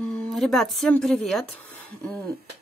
Ребят, всем привет!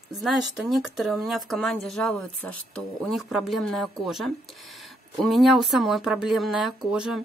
Знаешь, что некоторые у меня в команде жалуются, что у них проблемная кожа. У меня у самой проблемная кожа.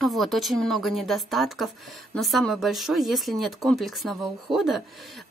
Вот, очень много недостатков, но самое большое, если нет комплексного ухода,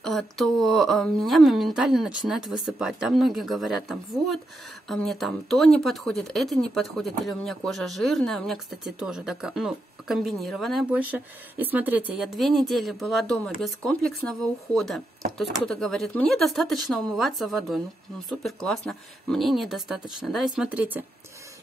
э, то э, меня моментально начинает высыпать. Там многие говорят, там, вот, а мне там то не подходит, это не подходит, или у меня кожа жирная, у меня, кстати, тоже, да, ну, комбинированная больше. И смотрите, я две недели была дома без комплексного ухода. То есть кто-то говорит, мне достаточно умываться водой. Ну, ну супер, классно, мне недостаточно, да, и смотрите,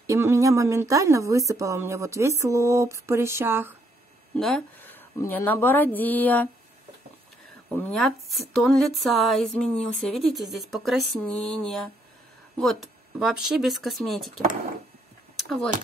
и меня моментально высыпало. У меня вот весь лоб в прыщах, да, у меня на бороде, у меня тон лица изменился. Видите, здесь покраснение. Вот, вообще без косметики. Вот.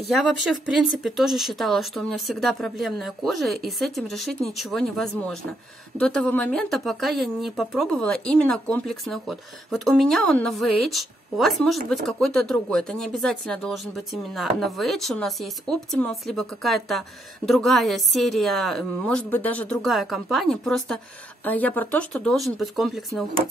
Я вообще, в принципе, тоже считала, что у меня всегда проблемная кожа, и с этим решить ничего невозможно. До того момента, пока я не попробовала именно комплексный уход. Вот у меня он на VH, у вас может быть какой-то другой. Это не обязательно должен быть именно на VH. У нас есть Optimals, либо какая-то другая серия, может быть даже другая компания. Просто э, я про то, что должен быть комплексный уход.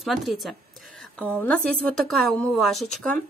Смотрите, э, у нас есть вот такая умывашечка.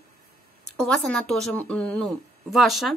У вас она тоже, ну, ваша,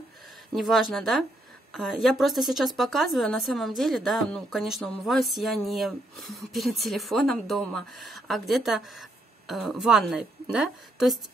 неважно, да. Э, я просто сейчас показываю, на самом деле, да, ну, конечно, умываюсь я не перед телефоном дома, а где-то в ванной, да. То есть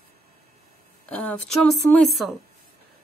Э, в чем смысл?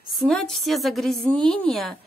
Снять все загрязнения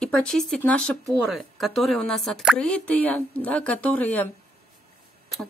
и почистить наши поры, которые у нас открытые, да, которые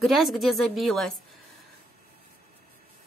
грязь где забилась.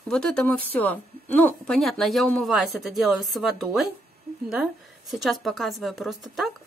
Вот это мы все. Ну, понятно, я умываюсь, это делаю с водой, да. Сейчас показываю просто так.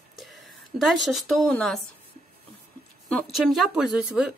Дальше что у нас? Ну, чем я пользуюсь, вы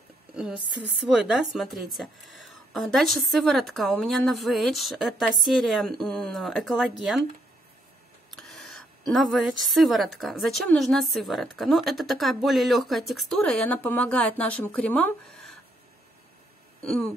свой, да, смотрите. А дальше сыворотка. У меня Veg. Это серия Экологен. Veg сыворотка. Зачем нужна сыворотка? Ну, это такая более легкая текстура, и она помогает нашим кремам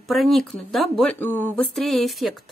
проникнуть, да, быстрее эффект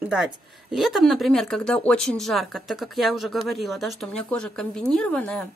дать. Летом, например, когда очень жарко, так как я уже говорила, да, что у меня кожа комбинированная,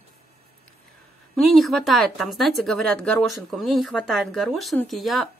мне не хватает, там, знаете, говорят горошинку, мне не хватает горошинки, я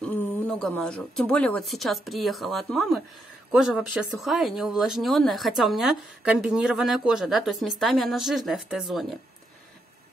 много мажу. Тем более вот сейчас приехала от мамы, кожа вообще сухая, не увлажненная, хотя у меня комбинированная кожа, да, то есть местами она жирная в Т-зоне.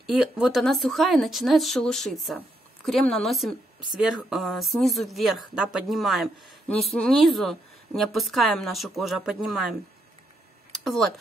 И вот она сухая, начинает шелушиться. Крем наносим сверх, э, снизу вверх, да, поднимаем. Не снизу, не опускаем нашу кожу, а поднимаем. Вот,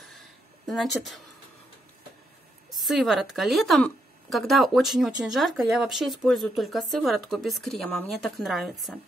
значит, сыворотка. Летом когда очень-очень жарко, я вообще использую только сыворотку без крема. Мне так нравится.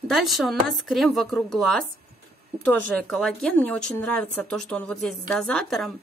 Дальше у нас крем вокруг глаз. Тоже коллаген. Мне очень нравится то, что он вот здесь с дозатором.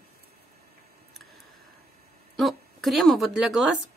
Ну, крема вот для глаз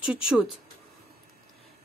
чуть-чуть.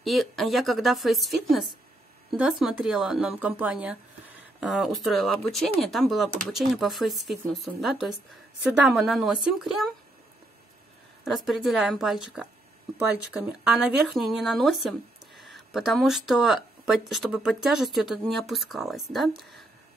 И я когда Face Fitness, да, смотрела, нам компания э, устроила обучение, там было обучение по Face Fitness, да, то есть сюда мы наносим крем, распределяем пальчика, пальчиками, а на верхнюю не наносим, потому что, чтобы под тяжестью это не опускалось, да.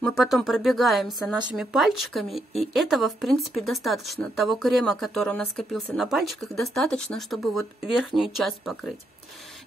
Мы потом пробегаемся нашими пальчиками, и этого, в принципе, достаточно. Того крема, который у нас скопился на пальчиках, достаточно, чтобы вот верхнюю часть покрыть.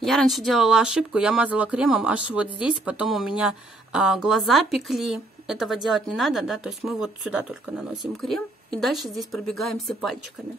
Я раньше делала ошибку, я мазала кремом аж вот здесь, потом у меня а, глаза пекли. Этого делать не надо, да, то есть мы вот сюда только наносим крем, и дальше здесь пробегаемся пальчиками.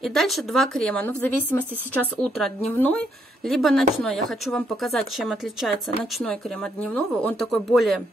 И дальше два крема. Ну, в зависимости сейчас утро дневной, либо ночной. Я хочу вам показать, чем отличается ночной крем от дневного. Он такой более,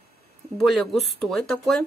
более густой такой.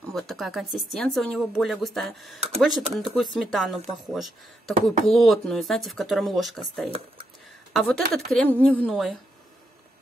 Вот такая консистенция у него более густая. Больше на такую сметану похож. Такую плотную, знаете, в котором ложка стоит. А вот этот крем дневной.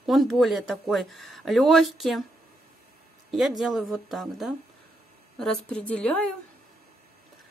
Он более такой легкий. Я делаю вот так, да. Распределяю.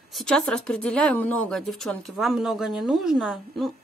Сейчас распределяю много, девчонки. Вам много не нужно. Ну,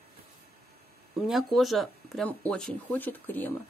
у меня кожа прям очень хочет крема.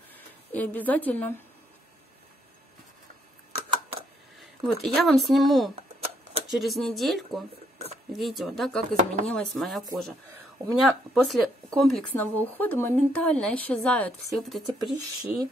И обязательно... Вот, я вам сниму через недельку видео, да, как изменилась моя кожа. У меня после комплексного ухода моментально исчезают все вот эти прыщи,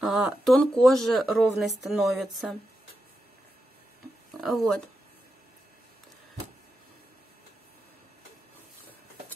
а, тон кожи ровный становится. Вот.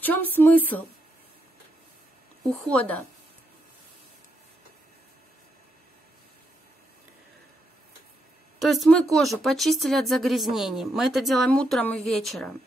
чем смысл? ухода. То есть мы кожу почистили от загрязнений. Мы это делаем утром и вечером.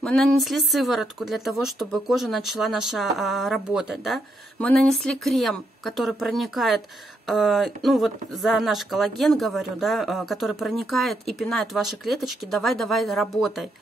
Мы нанесли сыворотку для того, чтобы кожа начала наша а, работать. Да? Мы нанесли крем, который проникает, а, ну вот за наш коллаген говорю, да, а, который проникает и пинает ваши клеточки. Давай, давай, работай.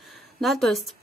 Да, то есть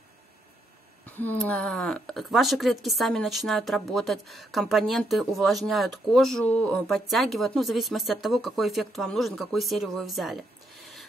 а, ваши клетки сами начинают работать, компоненты увлажняют кожу, э, подтягивают, ну, в зависимости от того, какой эффект вам нужен, какую серию вы взяли.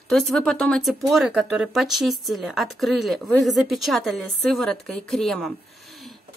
То есть вы потом эти поры, которые почистили, открыли, вы их запечатали сывороткой и кремом.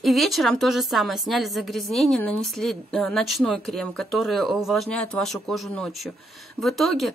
И вечером то же самое, сняли загрязнение, нанесли э, ночной крем, который увлажняет вашу кожу ночью. В итоге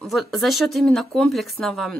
вот за счет именно комплексного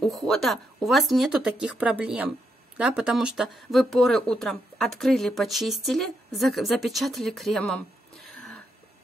ухода у вас нету таких проблем да, потому что вы поры утром открыли, почистили, запечатали кремом,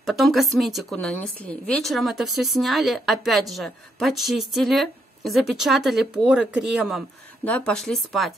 потом косметику нанесли, вечером это все сняли, опять же, почистили, запечатали поры кремом, да, пошли спать.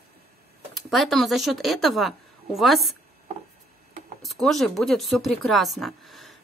Поэтому за счет этого у вас с кожей будет все прекрасно.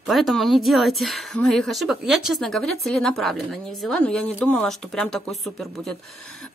Поэтому не делайте моих ошибок. Я, честно говоря, целенаправленно не взяла, но я не думала, что прям такой супер будет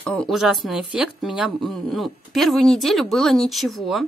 э, ужасный эффект. Меня, ну, первую неделю было ничего,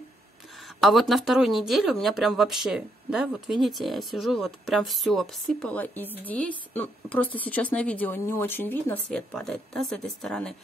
а вот на вторую неделю у меня прям вообще, да, вот видите, я сижу, вот прям все обсыпала, и здесь, ну, просто сейчас на видео не очень видно, свет падает, да, с этой стороны.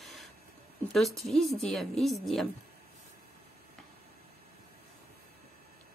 То есть везде, везде.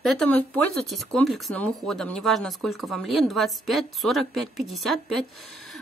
Поэтому пользуйтесь комплексным уходом. Неважно, сколько вам лет, 25, 45, 55.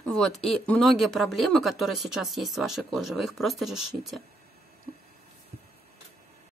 Вот. И многие проблемы, которые сейчас есть с вашей кожей, вы их просто решите.